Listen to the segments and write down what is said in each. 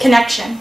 Connection.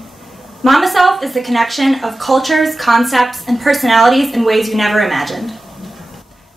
Mamaself is the connection of cultures, concepts, and personalities in ways you never imagined.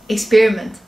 Experiment.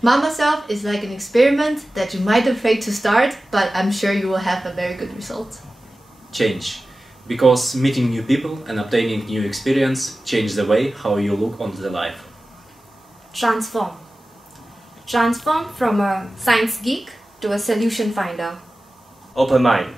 Mamaself is like an experiment that you might afraid to start, but I'm sure you will have a very good result. Change. Because meeting new people and obtaining new experience change the way how you look on the life. Transform. Transform from a science geek to a solution finder. Open mind.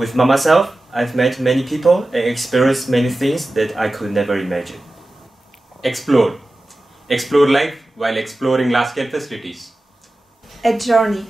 With Mamaself, I've met many people and experienced many things that I could never imagine. Explore. Explore life while exploring large-scale facilities. A journey.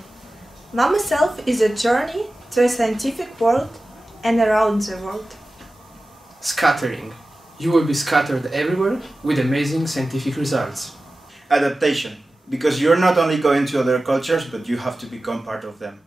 Mamaself is a journey to a scientific world and around the world. Scattering. You will be scattered everywhere with amazing scientific results. Adaptation. Because you're not only going to other cultures, but you have to become part of them.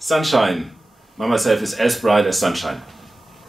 Sunshine. Mamaself is as bright as sunshine.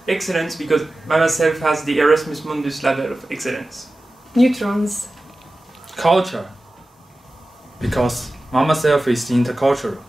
Excellence because Mamaself has the Erasmus Mundus level of excellence. Neutrons. Culture. Because Mamaself is intercultural.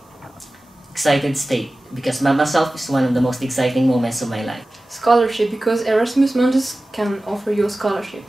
Excited state. Because Mamaself is one of the most exciting moments of my life. Scholarship because Erasmus Mundus can offer you a scholarship.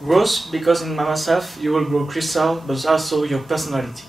Growth because in Mamaself you will grow crystal but also your personality.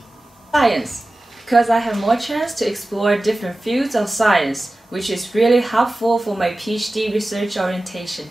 Science because I have more chance to explore different fields of science, which is really helpful for my PhD research orientation.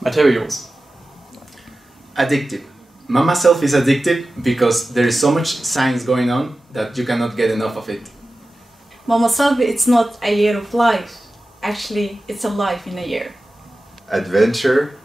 Materials. Addictive. Mamaself is addictive because there is so much science going on that you cannot get enough of it. Mamaself, it's not a year of life. Actually, it's a life in a year. Adventure.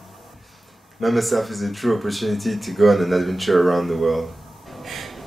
Mamaself is a true opportunity to go on an adventure around the world.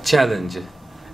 Challenge.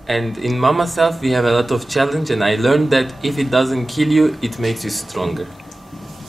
And in Mamaself, we have a lot of challenge, and I learned that if it doesn't kill you, it makes you stronger.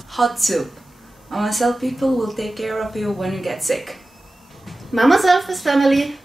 Hot soup. Mamaself people will take care of you when you get sick. Mamaself is family.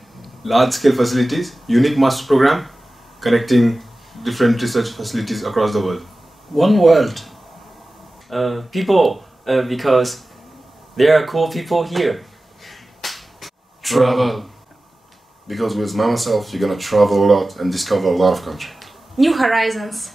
Large scale facilities, unique master program, connecting different research facilities across the world. One world. Uh, people, uh, because there are cool people here. Travel. Because with Mamaself, you're gonna travel a lot and discover a lot of country. New horizons.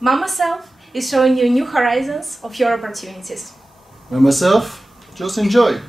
Mamaself is showing you new horizons of your opportunities. Mamaself, just enjoy.